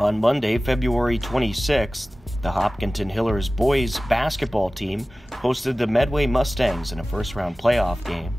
On Monday, February 26th, the Hopkinton Hillers boys basketball team hosted the Medway Mustangs in a first round playoff game.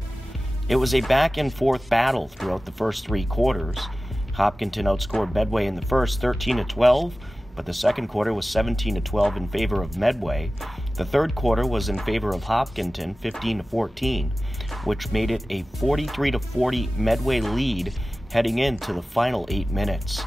It was a back and forth battle throughout the first three quarters. Hopkinton outscored Medway in the first 13 to 12, but the second quarter was 17 to 12 in favor of Medway. The third quarter was in favor of Hopkinton, 15 to 14, which made it a 43 to 40 Medway lead heading into the final 8 minutes.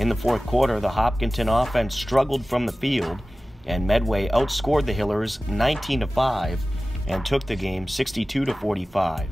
In the fourth quarter, the Hopkinton offense struggled from the field, and Medway outscored the Hillers 19 to 5 and took the game 62 to 45.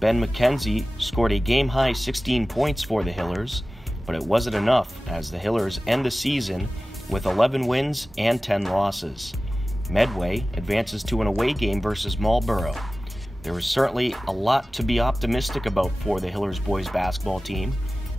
Ben McKenzie scored a game high 16 points for the Hillers, but it wasn't enough as the Hillers end the season with 11 wins and 10 losses. Medway advances to an away game versus Marlboro. There is certainly a lot to be optimistic about for the Hillers boys basketball team.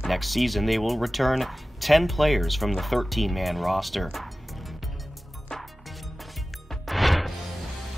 Next season, they will return 10 players from the 13 man roster.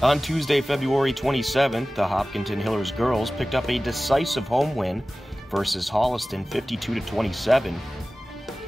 On Tuesday, February 27th, the Hopkinton Hillers girls picked up a decisive home win versus Holliston 52 27.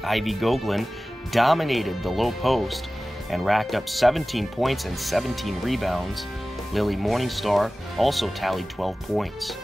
Ivy Goglin dominated the low post and racked up 17 points and 17 rebounds. Lily Morningstar also tallied 12 points.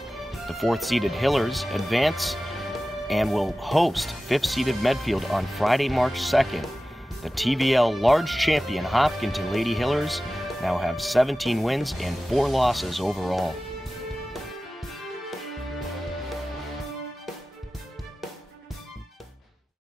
The fourth seeded Hillers advance and will host fifth seeded Medfield on Friday, March 2nd. The TVL large champion Hopkinton Lady Hillers now have 17 wins and 4 losses overall.